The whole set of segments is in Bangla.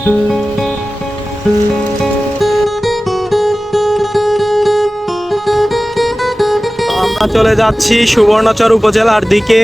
আমরা চলে যাচ্ছি সুবর্ণচর উপজেলার দিকে।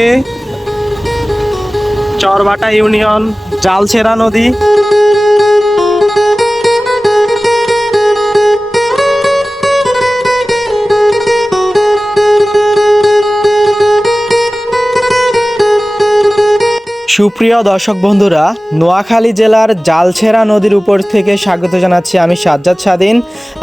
চরবাটা ইউনিয়ন জালছেরা নদী। সুপ্রিয় দর্শক বন্ধুরা, নোয়াখালী জেলার জালছেরা নদীর উপর থেকে স্বাগত জানাচ্ছি আমি সাজ্জাদ স্বাধীন।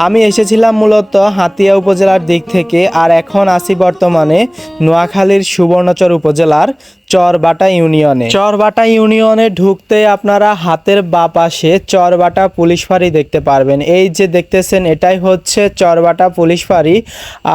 আমি এসেছিলাম মূলত হাতিয়া উপজেলার দিক থেকে আর এখন আসি বর্তমানে নোয়াখালীর সুবর্ণচর উপজেলার চরবাটা ইউনিয়নে। চরবাটা ইউনিয়নে ঢুকতে আপনারা হাতের বা পাশে চরবাটা পুলিশ ফাঁড়ি দেখতে পারবেন। এই যে দেখতেছেন, এটাই হচ্ছে চরবাটা পুলিশ ফাঁড়ি।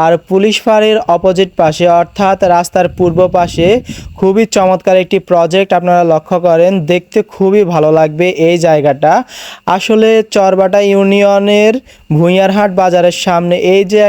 আর পুলিশ ফাঁড়ির অপোজিট পাশে, অর্থাৎ রাস্তার পূর্ব পাশে, খুবই চমৎকার একটি প্রজেক্ট আপনারা লক্ষ্য করেন। দেখতে খুবই ভালো লাগবে এই জায়গাটা। আসলে চরবাটা ইউনিয়নের ভুঁইয়ারহাট বাজারের সামনে, এই যে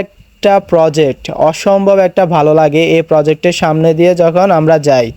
একটা প্রজেক্ট অসম্ভব একটা ভালো লাগে এই প্রজেক্টের সামনে দিয়ে যখন আমরা যাই।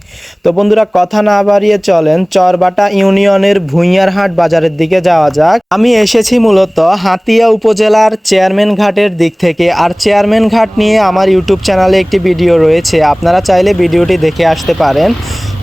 তো বন্ধুরা, কথা না বাড়িয়ে চলেন, চরবাটা ইউনিয়নের ভুঁইয়ারহাট বাজারের দিকে যাওয়া যাক। আমি এসেছি মূলত হাতিয়া উপজেলার চেয়ারম্যান ঘাটের দিক থেকে, আর চেয়ারম্যান ঘাট নিয়ে আমার ইউটিউব চ্যানেলে একটি ভিডিও রয়েছে, আপনারা চাইলে ভিডিওটি দেখে আসতে পারেন।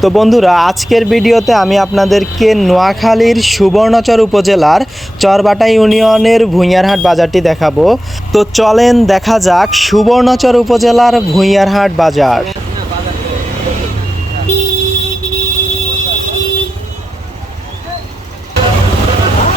তো বন্ধুরা, আজকের ভিডিওতে আমি আপনাদেরকে নোয়াখালীর সুবর্ণচর উপজেলার চরবাটা ইউনিয়নের ভুঁইয়ারহাট বাজারটি দেখাবো। তো চলেন দেখা যাক সুবর্ণচর উপজেলার ভুঁইয়ারহাট বাজার।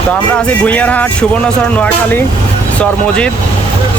তো আমরা আছি ভুঁইয়ারহাট, সুবর্ণচর, নোয়াখালী সর মজিদ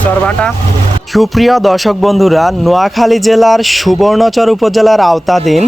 সরবাটা সুপ্রিয় দর্শক বন্ধুরা, নোয়াখালী জেলার সুবর্ণচর উপজেলার আওতাধীন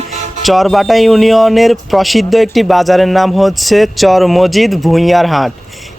চরবাটা ইউনিয়নের প্রসিদ্ধ একটি বাজারের নাম হচ্ছে চর মজিদ ভুঁইয়ার হাট।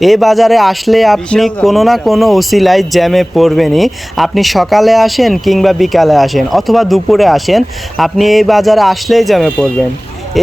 এই বাজারে আসলে আপনি কোনো না কোনো উসিলায় জ্যামে পড়বেনই। আপনি সকালে আসেন কিংবা বিকালে আসেন অথবা দুপুরে আসেন আপনি এই বাজারে আসলেই জ্যামে পড়বেন।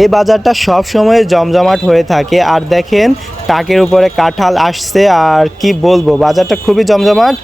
এই বাজারটা সব সময় জমজমাট হয়ে থাকে। আর দেখেন টাকের উপরে কাঁঠাল আসছে। আর কি বলব বাজারটা খুবই জমজমাট।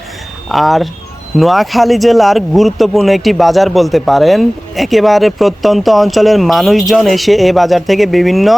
আর নোয়াখালী জেলার গুরুত্বপূর্ণ একটি বাজার বলতে পারেন, একেবারে প্রত্যন্ত অঞ্চলের মানুষজন এসে এই বাজার থেকে বিভিন্ন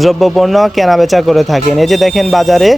দ্রব্যপণ্য কেনাবেচা করে থাকেন। এই যে দেখেন বাজারে,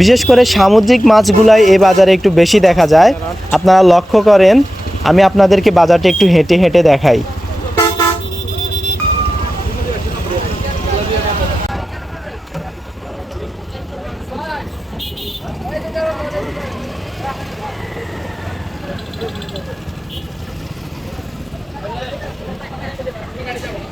বিশেষ করে সামুদ্রিক মাছগুলাই এই বাজারে একটু বেশি দেখা যায়। আপনারা লক্ষ্য করেন, আমি আপনাদেরকে বাজারটা একটু হেঁটে হেঁটে দেখাই।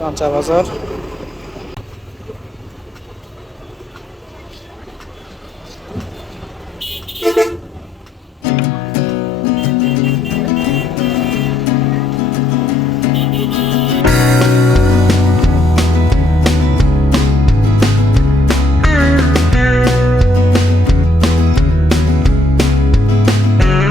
কাঁচা বাজার।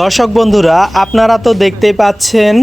দর্শক বন্ধুরা, আপনারা তো দেখতেই পাচ্ছেন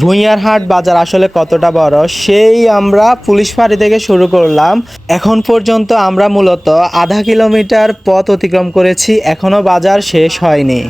ভুঁইয়ারহাট বাজার আসলে কতটা বড়, সেই আমরা পুলিশ ফাঁড়ি থেকে শুরু করলাম। এখন পর্যন্ত আমরা মূলত আধা কিলোমিটার পথ অতিক্রম করেছি এখনও বাজার শেষ হয়নি।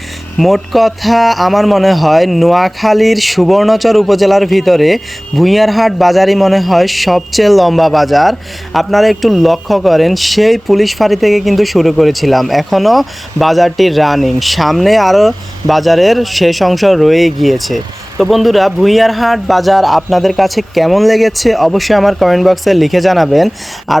মোট কথা আমার মনে হয় নোয়াখালীর সুবর্ণচর উপজেলার ভিতরে ভুঁইয়ারহাট বাজারই মনে হয় সবচেয়ে লম্বা বাজার। আপনারা একটু লক্ষ্য করেন, সেই পুলিশ ফাঁড়ি থেকে কিন্তু শুরু করেছিলাম। এখনও বাজারটি রানিং সামনে আরও বাজারের শেষ অংশ রয়ে গিয়েছে। তো বন্ধুরা ভুঁইয়ারহাট বাজার আপনাদের কাছে কেমন লেগেছে অবশ্যই আমার কমেন্ট বক্সে লিখে জানাবেন। আর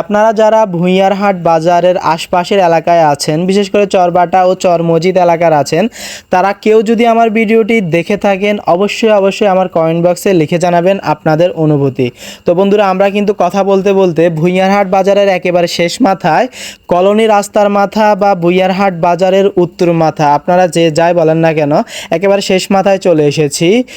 আপনারা যারা ভুঁইয়ারহাট বাজারের আশপাশের এলাকায় আছেন, বিশেষ করে চরবাটা ও চরমজিদ এলাকার আছেন, তারা কেউ যদি আমার ভিডিওটি দেখে থাকেন, অবশ্যই অবশ্যই আমার কমেন্ট বক্সে লিখে জানাবেন আপনাদের অনুভূতি। তো বন্ধুরা, আমরা কিন্তু কথা বলতে বলতে ভুঁইয়ারহাট বাজারের একেবারে শেষ মাথায়, কলোনি রাস্তার মাথা বা ভুঁইয়ারহাট বাজারের উত্তর মাথা, আপনারা যে যাই বলেন না কেন, একেবারে শেষ মাথায় চলে এসেছি।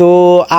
তো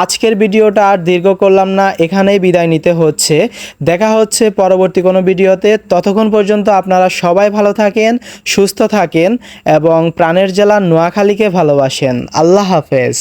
আজকের ভিডিওটা আর দীর্ঘ করলাম না, এখানেই বিদায় নিতে হচ্ছে। দেখা হচ্ছে পরবর্তী কোনো ভিডিওতে। ততক্ষণ পর্যন্ত আপনারা সবাই ভালো থাকেন, সুস্থ থাকেন এবং প্রাণের জেলা নোয়াখালীকে ভালোবাসেন। আল্লাহ হাফেজ।